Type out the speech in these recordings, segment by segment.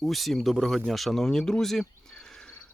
Усім доброго дня, шановні друзі.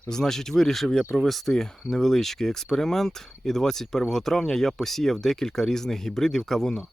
Значить, вирішив я провести невеличкий експеримент, і 21 травня я посіяв декілька різних гібридів кавуна.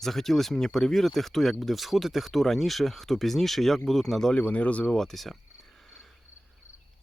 Захотілося мені перевірити, хто як буде всходити, хто раніше, хто пізніше, як будуть надалі вони розвиватися.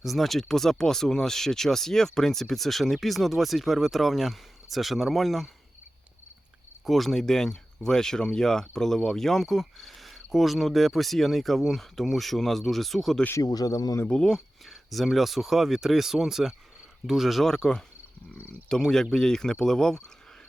Значить, по запасу у нас ще час є. В принципі, це ще не пізно, 21 травня, це ще нормально. Кожний день вечором я проливав ямку кожну, де посіяний кавун, тому що у нас дуже сухо, дощів вже давно не було. Земля суха, вітри, сонце, дуже жарко. Тому якби я їх не поливав,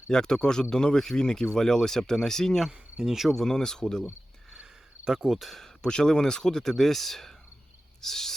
як то кажуть, до нових віників валялося б те насіння і нічого б воно не сходило. Так от, почали вони сходити десь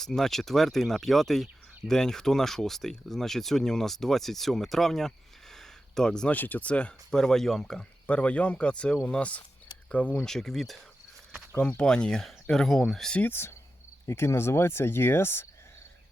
на четвертий, на п'ятий день, хто на шостий. Значить, сьогодні у нас 27 травня. Так, значить, оце перша ямка. Перша ямка це у нас кавунчик від компанії Ergon Seeds, який називається ES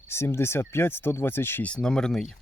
75126, номерний.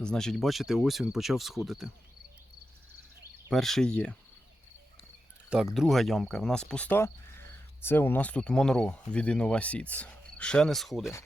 Значить, бачите, ось він почав сходити. Перший є. Так, друга ямка у нас пуста. Це у нас тут Монро від Innova Seeds. Ще не сходить.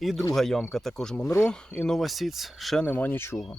І друга ямка також Монро Innova Seeds. Ще нема нічого.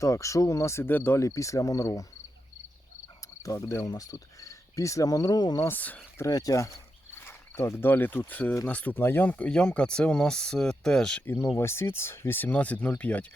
Так, що у нас іде далі після Монро? Так, де у нас тут? Після Монро у нас третя. Так, далі тут е, наступна ямка. Це у нас е, теж Innova Seeds 1805.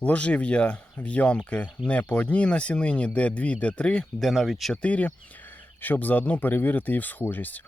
Ложив я в ямки не по одній насінині, де 2, де 3, де навіть 4, щоб заодно перевірити її схожість.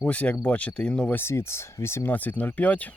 Ось як бачите, Innova Seeds 1805.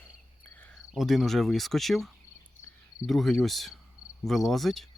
Один уже вискочив, другий ось вилазить.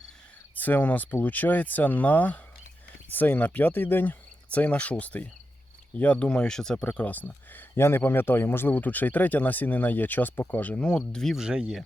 Це у нас виходить на цей на п'ятий день, цей на шостий. Я думаю, що це прекрасно. Я не пам'ятаю, можливо, тут ще й третя насінина є, час покаже. Ну, от дві вже є.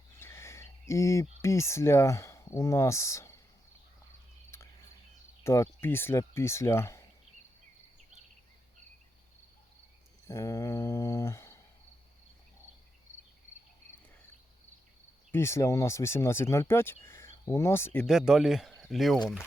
І після у нас. Так, після, після. Е... Після у нас 18.05 у нас іде далі Ліон.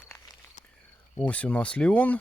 Ось у нас Ліон.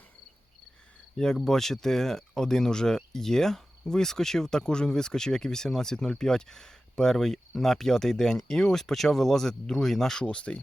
Як бачите, один уже є, вискочив. Також він вискочив, як і 18.05, перший на п'ятий день. І ось почав вилазити другий на шостий.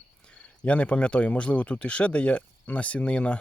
Я не пам'ятаю, можливо, тут іще де є насінина.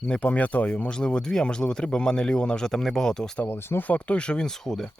Не пам'ятаю, можливо, дві, а можливо, три, бо в мене Ліона вже там небагато оставалось. Ну, факт той, що він сходить.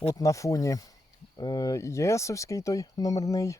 От на фоні е, ЄСовський той номерний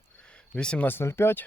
1805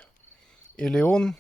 і Ліон.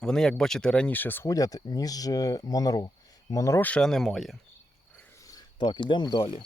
Вони, як бачите, раніше сходять, ніж е, Монро. Монро ще немає. Так, йдемо далі.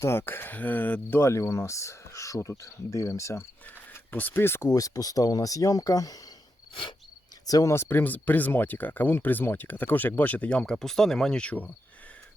Так, е, далі у нас що тут? Дивимося. По списку ось пуста у нас ямка. Це у нас призматика, кавун призматика. Також, як бачите, ямка пуста, нема нічого.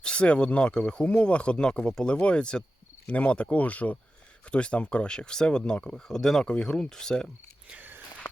Все в однакових умовах, однаково поливається. Нема такого, що хтось там в кращих. Все в однакових. Одинаковий ґрунт, все.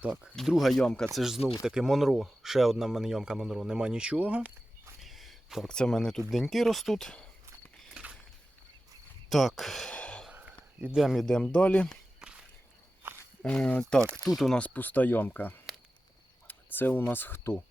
Так, друга ямка, це ж знову таки Монро. Ще одна в мене ямка Монро, нема нічого. Так, це в мене тут деньки ростуть. Так, ідемо, йдемо далі. Е, так, тут у нас пуста ямка. Це у нас хто?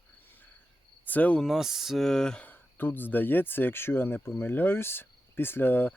Це у нас е, тут здається, якщо я не помиляюсь, після.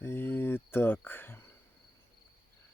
І, так.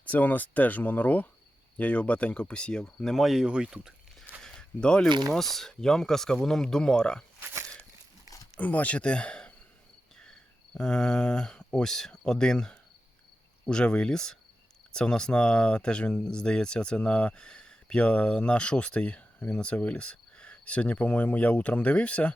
Це у нас теж Монро. Я його батенько посіяв. Немає його і тут. Далі у нас ямка з кавуном Думара. Бачите, е, ось один уже виліз. Це у нас на теж він здається, це на, на шостий він оце виліз. Сьогодні, по-моєму, я утром дивився,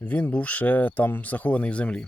він був ще там захований в землі.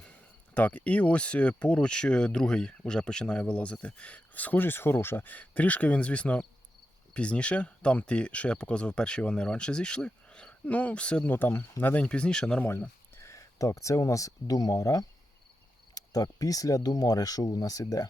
Так, і ось е, поруч е, другий вже починає вилазити. Схожість хороша. Трішки він, звісно, пізніше. Там ті, що я показував перші, вони раніше зійшли. Ну, все одно там на день пізніше нормально. Так, це у нас Думара. Так, після Думари, що у нас іде?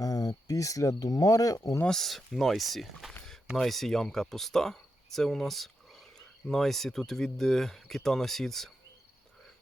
Е, після Думари у нас Найсі. Найсі ямка пуста. Це у нас Найсі тут від е, Kitano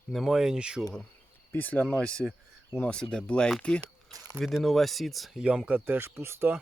Немає нічого. Після Найсі у нас іде Блейки від Innova Seeds. Ямка теж пуста.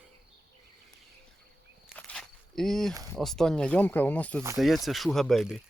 І остання ямка у нас тут здається Sugar Baby.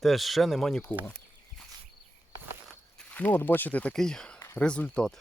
теж ще нема нікого. Ну, от бачите, такий результат.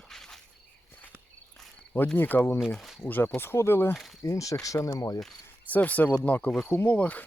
Одні кавуни вже посходили, інших ще немає. Це все в однакових умовах.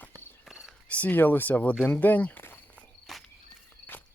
Сіялося в один день.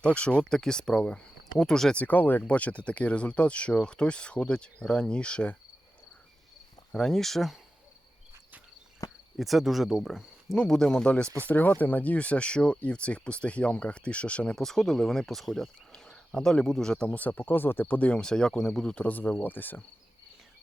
Так що от такі справи. От уже цікаво, як бачите, такий результат, що хтось сходить раніше. Раніше. І це дуже добре. Ну, будемо далі спостерігати. Надіюся, що і в цих пустих ямках ті, що ще не посходили, вони посходять. А далі буду вже там усе показувати. Подивимося, як вони будуть розвиватися.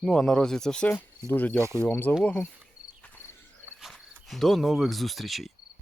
Ну а наразі це все. Дуже дякую вам за увагу. До нових зустрічей!